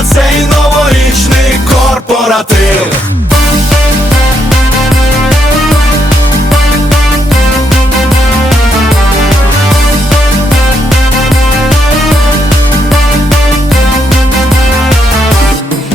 На цей новорічний корпоратив.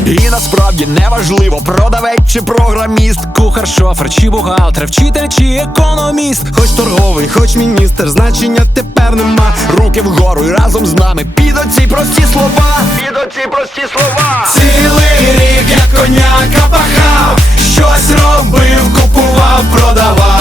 І насправді неважливо, продавець чи програміст. Кухар, шофер, чи бухгалтер, вчитель чи економіст Хоч торговий, хоч міністр, значення тепер нема. Руки вгору і разом з нами підуть ці прості слова. Підуть ці прості слова. Цілий рік я коняка пахав, щось робив, купував, продавав,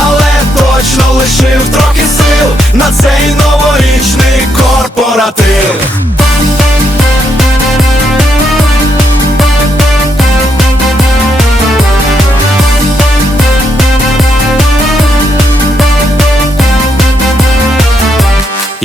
але точно лишив трохи сил на цей новорічний корпоратив.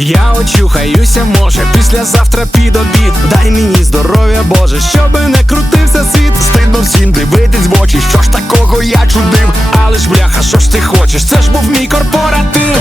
Я очухаюся, може, післязавтра під обід Дай мені здоров'я, Боже, щоби не крутився світ. Стидно всім дивитись в очі, що ж такого я чудив. Але ж бляха, що ж ти хочеш? Це ж був мій корпоратив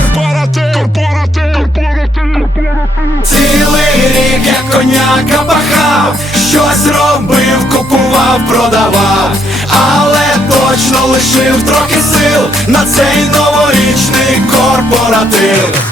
Цілий рік я коняка пахав, щось робив, купував, продавав, але точно лишив трохи сил на цей новорічний корпоратив.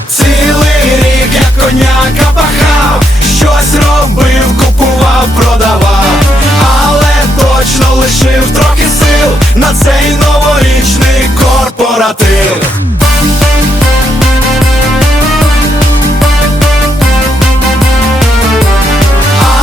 лишив трохи сил на цей новорічний корпоратив.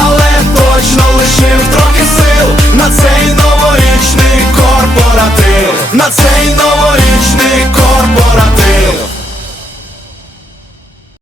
Але точно лишив трохи сил на цей новорічний корпоратив. На цей